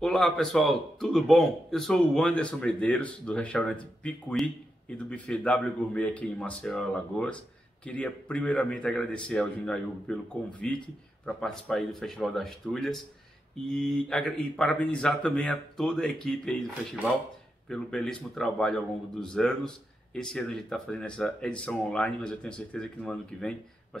Olá pessoal, tudo bom? Eu sou o Anderson Medeiros do restaurante Picuí e do buffet W Gourmet aqui em Maceió, Alagoas. Queria primeiramente agradecer ao Jundaiugo pelo convite para participar aí do Festival das Tulhas e, e, parabenizar também a toda a equipe aí do festival pelo belíssimo trabalho ao longo dos anos. Esse ano a gente está fazendo essa edição online, mas eu tenho certeza que no ano que vem vai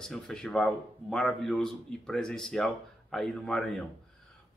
ser um festival maravilhoso e presencial aí no Maranhão.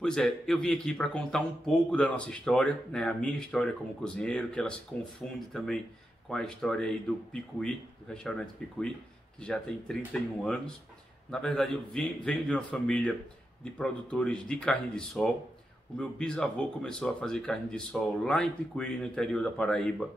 Pois é, eu vim aqui para contar um pouco da nossa história, né, a minha história como cozinheiro, que ela se confunde também com a história aí do Picuí, do restaurante Picuí, que já tem 31 anos. Na verdade, eu vim, venho de uma família de produtores de carne de sol. O meu bisavô começou a fazer carne de sol lá em Picuí, no interior da Paraíba,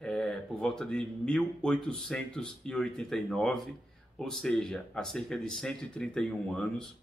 é, por volta de 1889, ou seja, há cerca de 131 anos.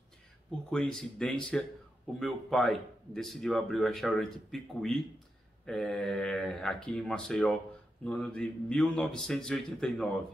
Por coincidência, o meu pai decidiu abrir o restaurante Picuí, é, aqui em Maceió, no ano de 1989.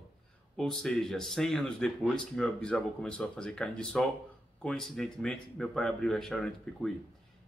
Ou seja, 100 anos depois que meu bisavô começou a fazer carne de sol, coincidentemente, meu pai abriu o restaurante Picuí.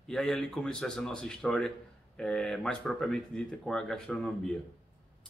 E aí ali começou essa nossa história, é, mais propriamente dita, com a gastronomia.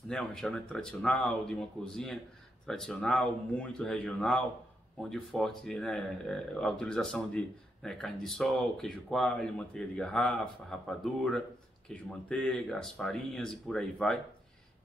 Né? Um restaurante tradicional, de uma cozinha tradicional, muito regional, onde forte, né, é a utilização de né, carne de sol, queijo coalho, manteiga de garrafa, rapadura, queijo manteiga, as farinhas e por aí vai.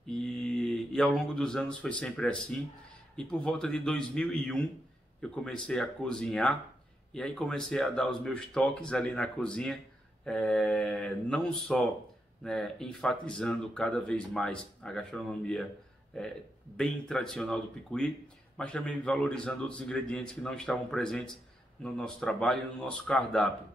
E, e ao longo dos anos foi sempre assim. E por volta de 2001 eu comecei a cozinhar e aí comecei a dar os meus toques ali na cozinha, é, não só né, enfatizando cada vez mais a gastronomia é, bem tradicional do Picuí, mas também valorizando outros ingredientes que não estavam presentes no nosso trabalho e no nosso cardápio.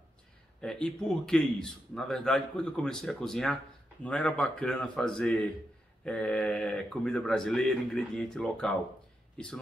É, e por que isso? Na verdade, quando eu comecei a cozinhar, não era bacana fazer é, comida brasileira, ingrediente local. Isso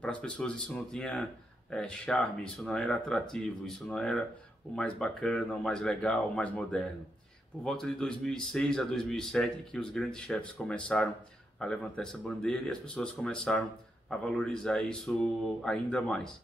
para as pessoas isso não tinha é, charme, isso não era atrativo, isso não era o mais bacana, o mais legal, o mais moderno. Por volta de 2006 a 2007 que os grandes chefes começaram a levantar essa bandeira e as pessoas começaram a valorizar isso ainda mais.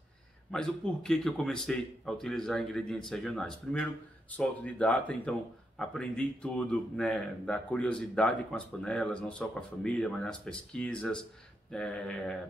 Mas o porquê que eu comecei a utilizar ingredientes regionais? Primeiro, sou autodidata, então aprendi tudo né, da curiosidade com as panelas, não só com a família, mas nas pesquisas, é,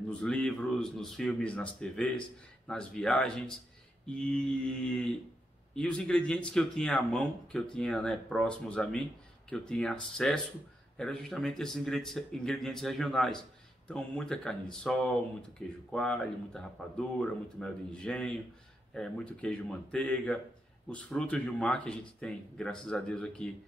nos livros, nos filmes, nas TVs, nas viagens. E, e os ingredientes que eu tinha à mão, que eu tinha né, próximos a mim, que eu tinha acesso, eram justamente esses ingredientes, ingredientes regionais. Então, muita carne de sol, muito queijo coalho, muita rapadura, muito mel de engenho, é, muito queijo manteiga, os frutos do mar que a gente tem, graças a Deus, aqui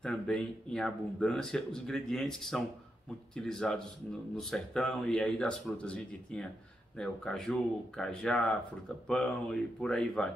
também em abundância, os ingredientes que são muito utilizados no, no sertão, e aí das frutas. A gente tinha né, o caju, o cajá, fruta-pão e por aí vai.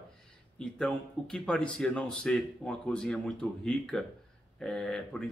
Então, o que parecia não ser uma cozinha muito rica, é, por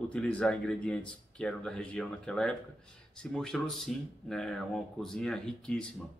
utilizar ingredientes que eram da região naquela época, se mostrou sim né, uma cozinha riquíssima.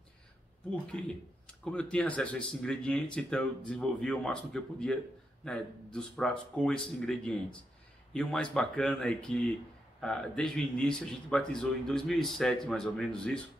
Por quê? Como eu tinha acesso a esses ingredientes, então eu desenvolvia o máximo que eu podia né, dos pratos com esses ingredientes. E o mais bacana é que ah, desde o início a gente batizou em 2007 mais ou menos isso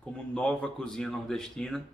como nova cozinha nordestina.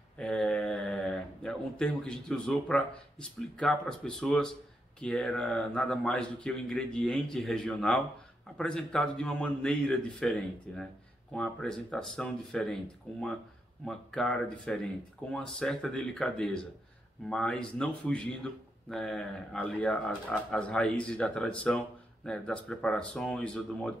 É, é um termo que a gente usou para explicar para as pessoas que era nada mais do que o ingrediente regional apresentado de uma maneira diferente, né? com uma apresentação diferente, com uma, uma cara diferente, com uma certa delicadeza, mas não fugindo né, ali as raízes da tradição né, das preparações ou do modo de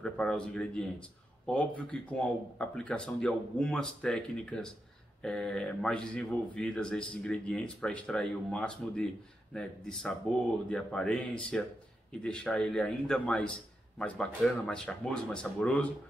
preparar os ingredientes. Óbvio que com a aplicação de algumas técnicas é, mais desenvolvidas a esses ingredientes para extrair o máximo de, né, de sabor, de aparência e deixar ele ainda mais mais bacana, mais charmoso, mais saboroso,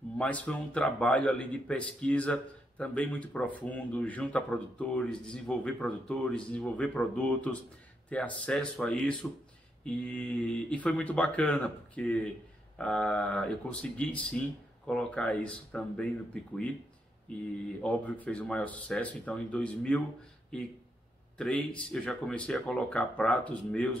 mas foi um trabalho ali de pesquisa também muito profundo, junto a produtores, desenvolver produtores, desenvolver produtos, ter acesso a isso. E, e foi muito bacana porque ah, eu consegui sim colocar isso também no Picuí. E óbvio que fez o maior sucesso. Então em 2003 eu já comecei a colocar pratos meus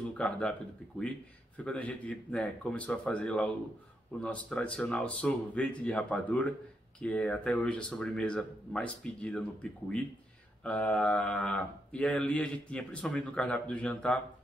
no cardápio do Picuí foi quando a gente né, começou a fazer lá o, o nosso tradicional sorvete de rapadura, que é até hoje a sobremesa mais pedida no Picuí. Ah, e ali a gente tinha, principalmente no cardápio do jantar,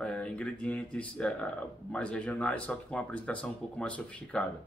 é, ingredientes é, mais regionais, só que com uma apresentação um pouco mais sofisticada.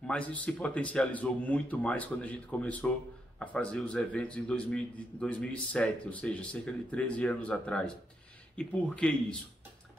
Mas isso se potencializou muito mais quando a gente começou a fazer os eventos em 2000, 2007, ou seja, cerca de 13 anos atrás. E por que isso?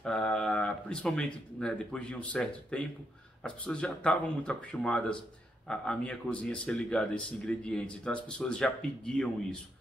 Ah, principalmente né, depois de um certo tempo, as pessoas já estavam muito acostumadas a, a minha cozinha ser ligada a esses ingredientes, então as pessoas já pediam isso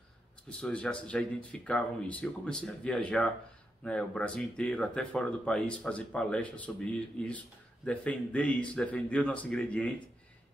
pessoas já, já identificavam isso. E eu comecei a viajar né, o Brasil inteiro, até fora do país, fazer palestras sobre isso, defender isso, defender o nosso ingrediente.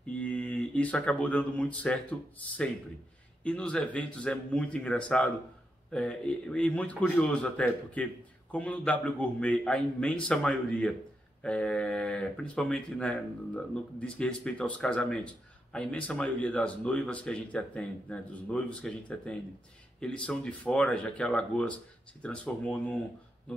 E isso acabou dando muito certo sempre. E nos eventos é muito engraçado é, e, e, muito curioso até, porque como no W Gourmet a imensa maioria, é, principalmente né, no, no diz que respeito aos casamentos, a imensa maioria das noivas que a gente atende, né, dos noivos que a gente atende, eles são de fora, já que Alagoas se transformou num, num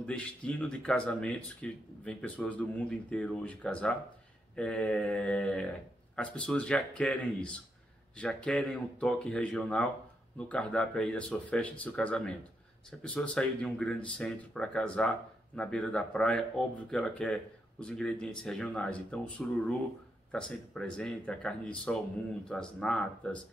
destino de casamentos, que vem pessoas do mundo inteiro hoje casar. É, as pessoas já querem isso, já querem um toque regional no cardápio aí da sua festa, do seu casamento. Se a pessoa saiu de um grande centro para casar na beira da praia, óbvio que ela quer os ingredientes regionais. Então o sururu está sempre presente, a carne de sol muito, as natas,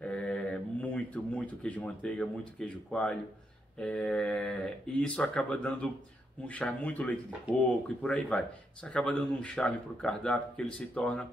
é, muito, muito queijo manteiga, muito queijo coalho. É, e isso acaba dando um charme, muito leite de coco e por aí vai. Isso acaba dando um charme para o cardápio, porque ele se torna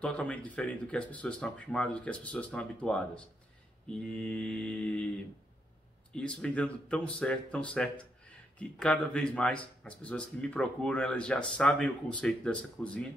totalmente diferente do que as pessoas estão acostumadas, do que as pessoas estão habituadas. E isso vem dando tão certo, tão certo, que cada vez mais as pessoas que me procuram, elas já sabem o conceito dessa cozinha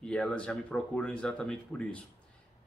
e elas já me procuram exatamente por isso.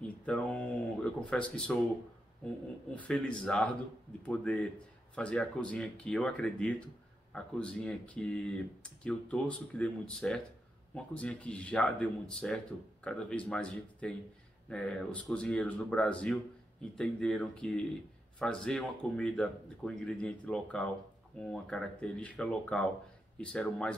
Então, eu confesso que sou um, um, um felizardo de poder fazer a cozinha que eu acredito, a cozinha que, que eu torço que dê muito certo, uma cozinha que já deu muito certo. Cada vez mais a gente tem é, os cozinheiros no Brasil entenderam que fazer uma comida com ingrediente local, com uma característica local, isso era o mais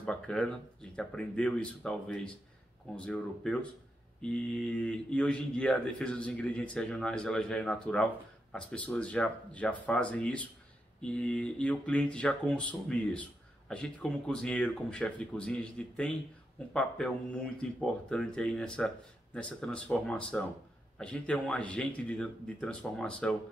bacana. A gente aprendeu isso talvez com os europeus. E, e hoje em dia a defesa dos ingredientes regionais ela já é natural, as pessoas já, já fazem isso e, e o cliente já consome isso. A gente como cozinheiro, como chefe de cozinha, a gente tem um papel muito importante aí nessa, nessa transformação. A gente é um agente de, de transformação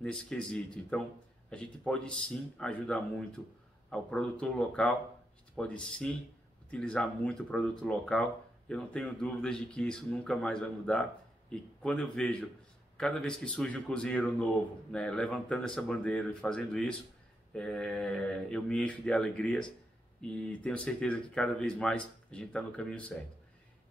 nesse quesito. Então, a gente pode sim ajudar muito ao produtor local, a gente pode sim utilizar muito o produto local eu não tenho dúvidas de que isso nunca mais vai mudar. E quando eu vejo, cada vez que surge um cozinheiro novo, né, levantando essa bandeira e fazendo isso, é, eu me encho de alegrias e tenho certeza que cada vez mais a gente está no caminho certo.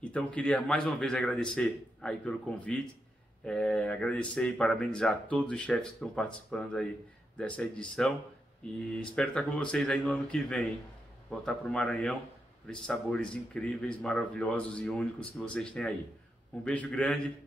Então, eu queria mais uma vez agradecer aí pelo convite, é, agradecer e parabenizar todos os chefes que estão participando aí dessa edição e espero estar com vocês aí no ano que vem, voltar para o Maranhão por esses sabores incríveis, maravilhosos e únicos que vocês têm aí. Um beijo grande,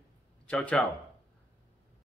tchau, tchau!